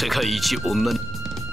世界一女に。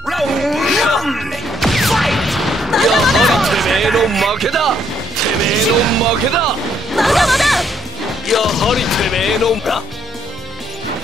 ラウンドやはりてめえの負けだ。てめえの負けだ。まだまだやはりてめえのあ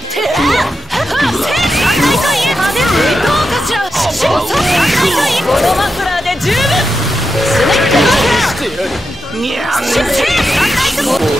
てら三回といえどうかしらしも三回といえこのマフラーで十分スネックマフラーしてやるにゃん出世三回と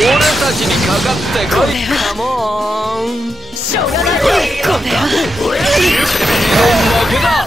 俺たちにかかってこいカモンしょうがないこれはてめえの負けだ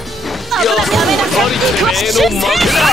危なくやめなさいやはりてめえの負けだは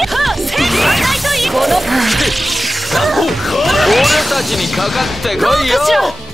あ正三回といえこの俺たちにかかってこいよ。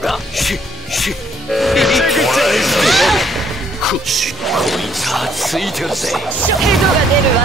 あししこしこいつはついてるぜヘドが出るわ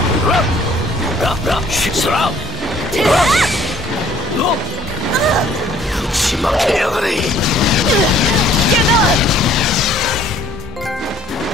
ああしそらてらの打ち負けやがれ。けど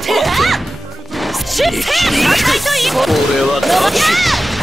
てら出俺は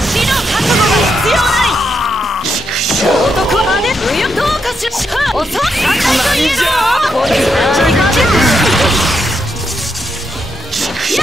死の覚悟が必要ない。男どうかしらおそ三回といこれはや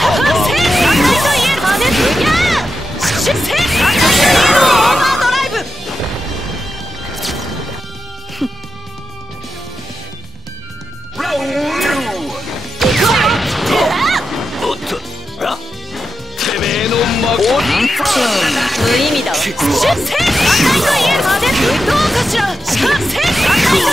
あ正三回といえ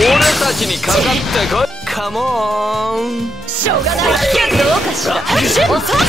俺たちにかかってこい。カモンしょうがないけどどうかしら出おそう三回と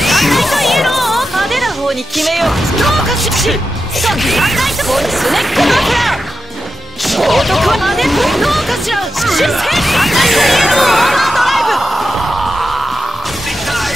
イエローを派手な方に決めよう。どうかしそう三回とこうスネックマフラー男は派手どうかしら出世三回とイエローオーバードライ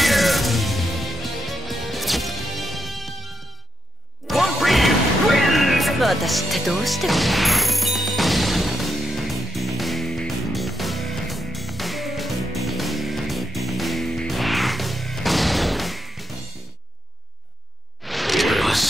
ブ私ってどうして俺は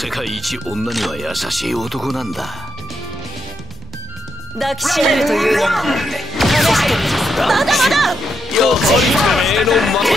世界一女には優しい男なんだ。抱きしめるというまだまだ。やはりてめえの負け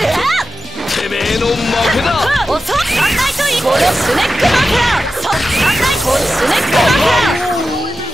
てめえの負けだおそう三回といいこのスネックマフラー。そう三回このスネックマフラ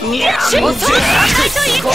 ー。にゃんおそう三回といいこ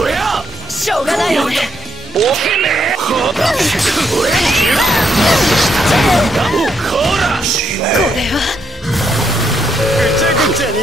俺やしょうがないわねおけめぐちゃにし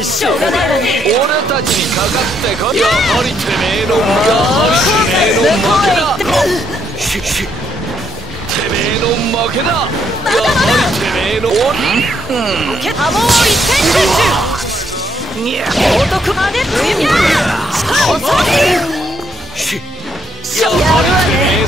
しょうがないわね俺たちにかかってこいやは。りてめえのやは。りてめえの負けやるわね。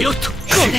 よっと俺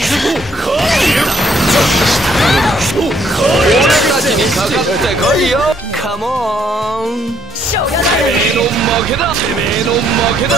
たちにかかってこいよカモンしょうがないわね。てめえの負けだてめえの負けだ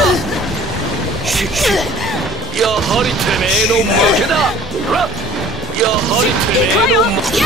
ししやはりてめえの負けだやはりてめえの負けや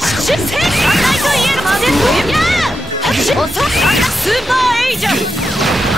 出世三回と言えるまでスーパーエイジャン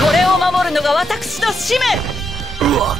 これを守るのが私の使命うわ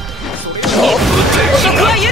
男は許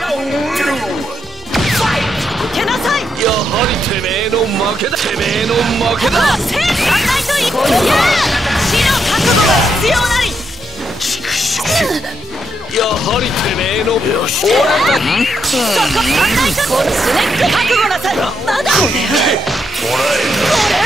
ラウンド受けなさいやはりて。めえの負けだてめえの負けだ正三回と言いこのや死の覚悟が必要なのよし。俺たちそこ三回とこのスネック覚悟なさいまだこれ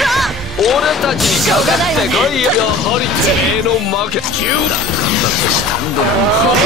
は。俺たちにかかってこいよやは。りてめえの負け牛だだってスタンドなんか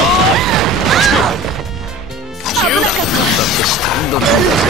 危なかったスタンドなんだぜ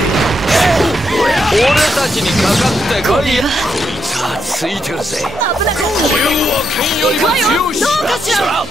俺たちにかかってこいよこいつは。ついてるぜ危なかったこれは。剣よりも強いしどうかしら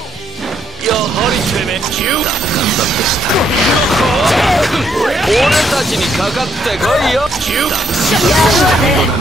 やはりてめえ銃だだってスタンド俺たちにかかってこいよ。銃だやるわね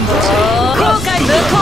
後悔無効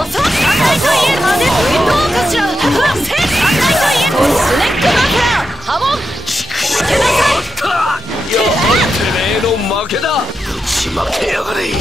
遅っ赤いと言えるまでどうかしら赤いと言えスネックマフラーハモンつけなさいやはりてめえの負けだ打ち負けやがれけど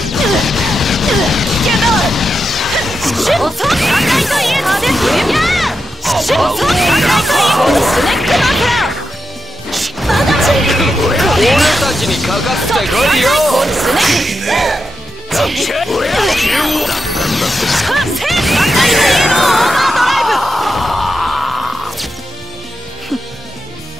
遅っ赤いと言えまでや遅っ赤いと言えるスネックマフラーまだ俺たちにかかっ俺たちにかかってこい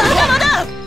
まだまだ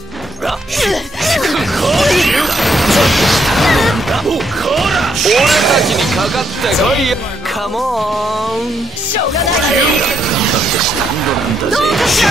カモンしょうがないだってスタンドなんだぜどうかしら。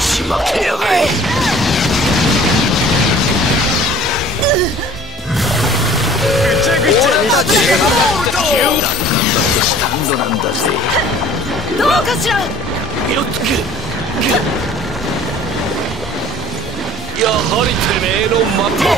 しまけやがれぐちゃぐちゃに俺たちしてにかかってこいよだってスタンドなんだぜどうかしらよっつけやはりてめえの負け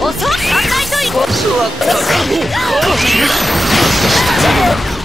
遅っ赤いと言える座ったか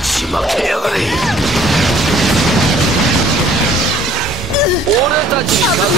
しまけやがれ俺たちにかかって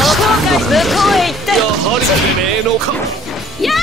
後悔向こうへ行ってやはりてめえのかやあ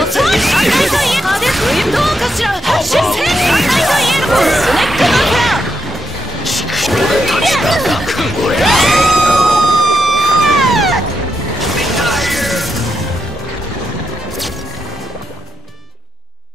遅っ赤いと言えどうかしら。出世赤いと言えるスネック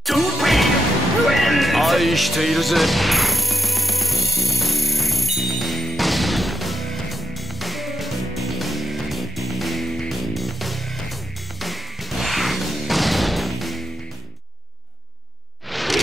愛しているぜ。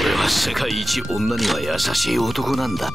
俺は世界一女には優しい男なんだ。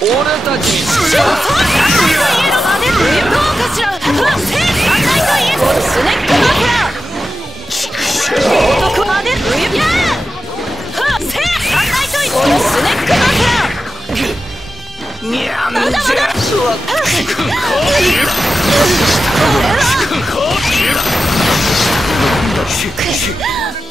俺たちうかしら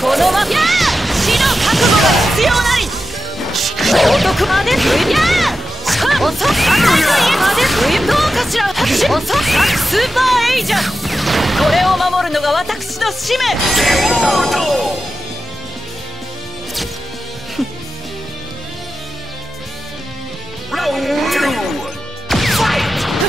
このままや死の覚悟が必要なり男までや遅っ赤いと家までどうかしら遅っスー。パー。エイジャー。これを守るのが私の使命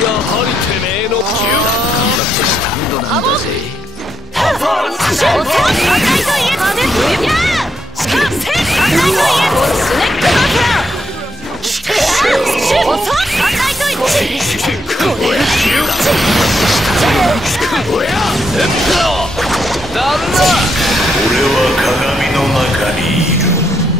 やはりてめえのスタンドなんだぜー。遅っ赤いと家旦俺は鏡の中にいる那愛愛した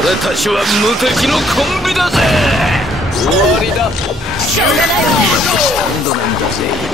俺たちは無敵のコンビだぜ。終わりだしょうがないわスタンドなんだ。ぜ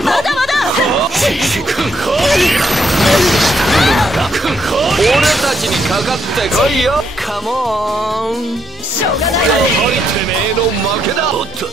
まだまだ。俺たちにかかってこいよ。カモン。しょうがないやわはりてめえの負けだ。おっと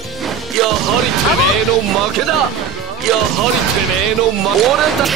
やはりてめえの負けだ。やはりてめえの負け俺たち。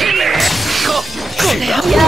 かやるわ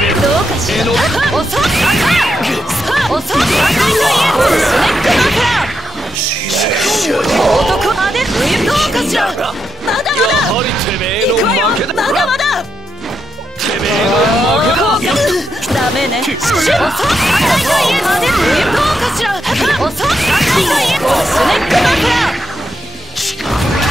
ねどうかしら遅っ赤い遅っ赤いと言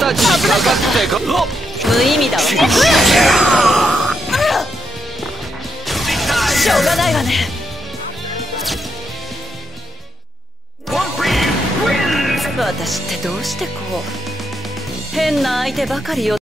たちにかかってこ無意味だわ。しょうがないわね。私ってどうしてこう。変な相手ばかりよ。